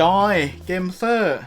จอยเกมเซอร์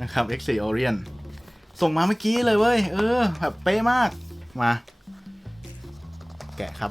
นะครับ X4 Orion ส่งมาเมื่อกี้เลยเว้ย เออ แบบเป๊ะมาก มา แกะครับ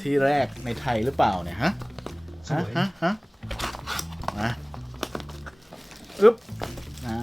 ที่แรกในไทยหรือเปล่าเนี่ยฮะสฮะวยฮะฮะมาอึ๊บอ่า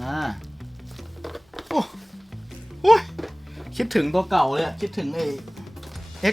โอ้โอ้ยคิดถึงตัวเก่าเลยอะคิดถึงไอ้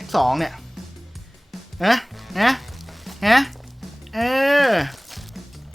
X2 เนี่ยฮะฮะ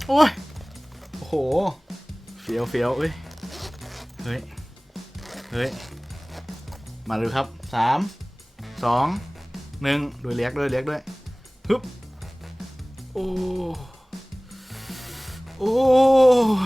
โอ้ยโอ้โหเฟียวเฟียวเอ้ยเฮ้ยเฮ้ยมาดูครับสามสองหนึ่งด้วยเล็กด้วยเล็กด้วยฮึบโอ้โอ้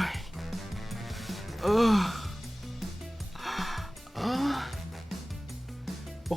ยเออโอ้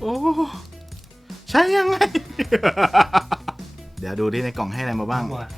โอ้ใช่ยังไง ยวดูดิในกล่องให้อะไรมาบ้างว่า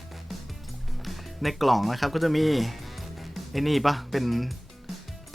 ในกล่องนะครับก็จะมีไอ้นี่ปะเป็น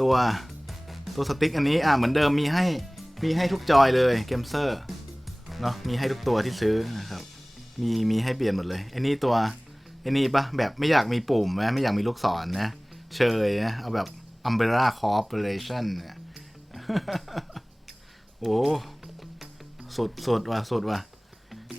ตัวตัวสติ๊กอันนี้อ่าเหมือนเดิมมีให้มีให้ทุกจอยเลยเกมเซอร์เนาะมีให้ทุกตัวที่ซื้อนะครับ มีมีให้เปลี่ยนหมดเลยไอ้นี่ตัวไอ้นี่ปะแบบไม่อยากมีปุ่มนะไม่อยากมีลูกศรนะเชยนะเอาแบบ Umbrella Corporation เนี่ยโอ้สุดสุดว่ะสุดว่ะ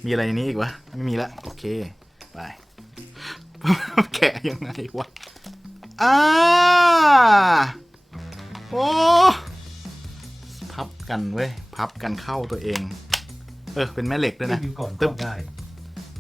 มีอะไรในนี้อีกวะ ไม่มีละ โอเค ไป แกะยังไงวะอ่าโอ้พับกันเว้ย พับกันเข้าตัวเอง เออ เป็นแม่เหล็กด้วยรีนะวิวก่อนตึ๊ก็บได้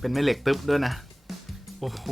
เป็นแม่เหล็กตึ๊บด้วยนะ โอ้โห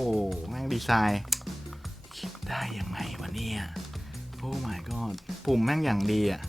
แม่งดีไซน์คิดได้ยังไงวะเนี่ย โอ้ my god ปุ่มแม่งอย่างดีอะ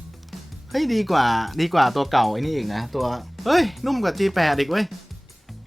เฮ้ยดีกว่าดีกว่าตัวเก่าไอ้นี่อีกนะ ตัว เฮ้ย นุ่มกว่า G8 อีกเว้ย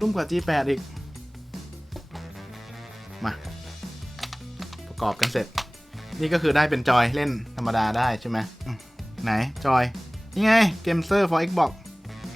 นุ่มกว่า G8 อีก มา ประกอบกันเสร็จ นี่ก็คือได้เป็นจอยเล่นธรรมดาได้ใช่ไหมไหน จอย นี่ไงเกมเซอร์ for Xbox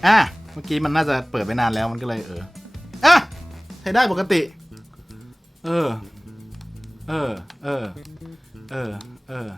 อะเมื่อกี้มันน่าจะเปิดไปนานแล้วมันก็เลยเอออะใช้ได้ปกติ เออ เออ เออ เออ เออ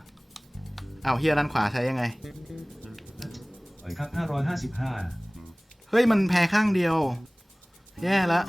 เอาเฮียด้านขวาใช้ยังไง ยครับ 555 เฮ้ย มันแพ้ข้างเดียว แย่ละ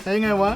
ใช้ยังไงวะ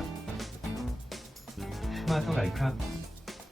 มาเท่าไหร่ครับ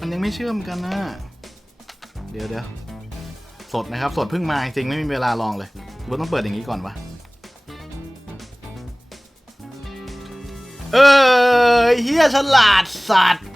มันยังไม่เชื่อมกันนะเดี๋ยวเดี๋ยวสดนะครับ สดเพิ่งมาจริงๆไม่มีเวลาลองเลยหรือว่าต้องเปิดอย่างนี้ก่อนวะ เออเฮียฉลาดสัตว์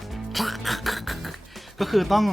ก็คือต้อง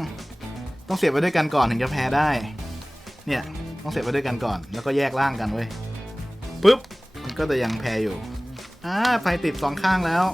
ต้องเสียบไว้ด้วยกันก่อนถึงจะแพ้ได้ เนี่ย ต้องเสียบไว้ด้วยกันก่อน แล้วก็แยกร่างกันเว้ยปุ๊บมันก็จะยังแพ้อยู่อ่าไฟติดสองข้างแล้ว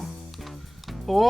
โอ้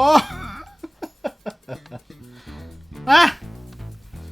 อะ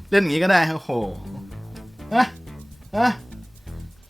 เล่นอย่างนี้ก็ได้โอ้โหอะอะ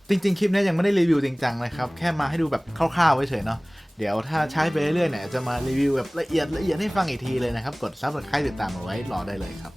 จริง ๆ คลิปนี้ยังไม่ได้รีวิวจริงจังนะครับ แค่มาให้ดูแบบคร่าวๆไว้เฉยเนาะเดี๋ยวถ้าใช้ไปเรื่อยๆเนี่ยจะมารีวิวแบบละเอียดละเอียดให้ฟังอีกทีเลยนะครับ กดซับสไครต์ติดตามเอาไว้รอได้เลยครับ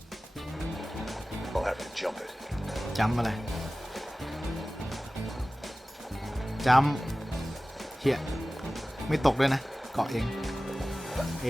I'll have to jump it. จำอะไร จำเฮียไม่ตกด้วยนะ เกาะเอง เอ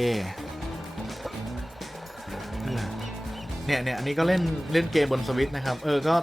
เนี่ยเนี่ยอันนี้ก็เล่นเล่นเกมบนสวิตช์นะครับ เออก็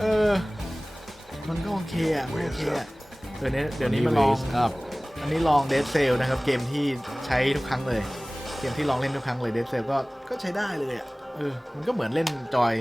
เออ มันก็โอเคอะมันโอเคอะเดี๋ยวนี้เดี๋ยวนี้มาลองอันนี้ลองเด d เซลนะครับ เกมที่ใช้ทุกครั้งเลย เกมที่ลองเล่นทุกครั้งเลยเด d เซลก็ก็ใช้ได้เลยอะเออมันก็เหมือนเล่นจอย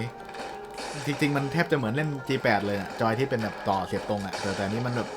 จริงๆ มันแทบจะเหมือนเล่น G8 เลยอะจอยที่เป็นแบบต่อเสียบตรงอะแต่แต่อันนี้มันแบบ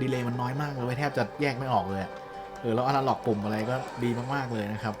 ดีเลย์มันน้อยมากเลยแทบจะแยกไม่ออกเลยเออแล้วอนาล็อกปุ่มอะไรก็ดีมากๆเลยนะครับ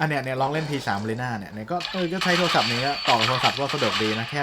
อันเนี้ยเนี่ยลองเล่น P3 เลน้าเนี่ยเนี่ยก็เออก็ใช้โทรศัพท์นี้ก็ต่อโทรศัพท์ก็สะดวกดีนะแค่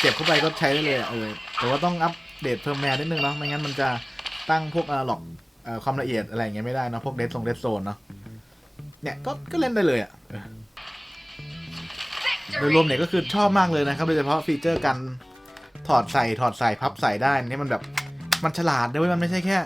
เก็บเข้าไปก็ใช้ได้เลยเออแต่ว่าต้องอัปเดตเพิ่มแมร์นิดนึงเนาะไม่งั้นมันจะตั้งพวกอนาล็อกความละเอียดอะไรเงี้ยไม่ได้นะพวกเดสทรงเดสโซนเนาะเนี่ยก็ก็เล่นได้เลยอะโดยรวมเนี่ยก็คือชอบมากเลยนะครับโดยเฉพาะฟีเจอร์การ ถอดใส่ถอดใส่พับใส่ได้นี่มันแบบมันฉลาดด้วยมันไม่ใช่แค่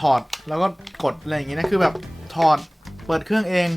ถอดแล้วก็กดอะไรอย่างงี้นะคือแบบถอดเปิดเครื่องเอง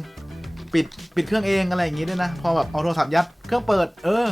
ปิดปิดเครื่องเองอะไรอย่างงี้ด้วยนะพอแบบเอาโทรศัพท์ยัดเครื่องเปิด เออ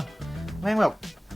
แม่งแบบ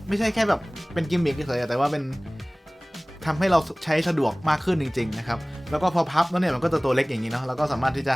ไม่ใช่แค่แบบเป็นกิมมิคเฉยแต่ว่าเป็นทำให้เราใช้สะดวกมากขึ้นจริง ๆ นะครับ แล้วก็พอพับแล้วเนี่ยมันก็จะตัวเล็กอย่างนี้เนาะ แล้วก็สามารถที่จะ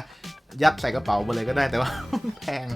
ยัดใส่กระเป๋าไปเลยก็ได้ แต่ว่าแพง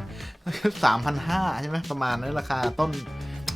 สามพันห้าใช่ไหมประมาณนั้นราคาต้น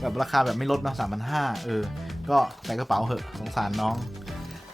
แบบราคาแบบไม่ลดนะสามพันห้าเออ ก็ใส่กระเป๋าเหอะสงสารน้อง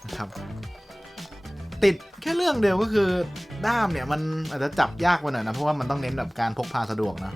นะครับ ติดแค่เรื่องเดียวก็คือด้ามเนี่ยมันอาจจะจับยากไปหน่อยนะ เพราะว่ามันต้องเน้นแบบการพกพาสะดวกนะ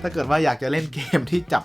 ถ้าเกิดว่าอยากจะเล่นเกมที่จับ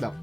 แบบ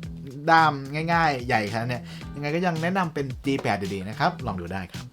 ด้ามง่าย ๆ ใหญ่ขนาดเนี้ยยังไงก็ยังแนะนำเป็น G8 ดีๆนะครับ ลองดูได้ครับ